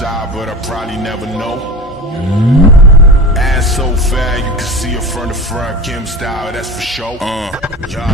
the side, but I probably never know. Ass so fat, you can see her front the front, Kim style, that's for sure. Uh, yeah,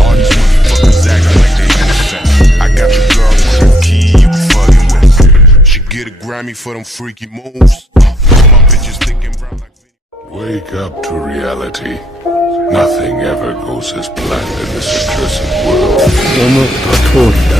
all these motherfuckers acting like they innocent. I got your girl with a key, you fucking with. She get a Grammy for them freaky moves. My bitches thinking brown like. Wake up to reality. Nothing ever goes as planned in this accursed world. その通りだ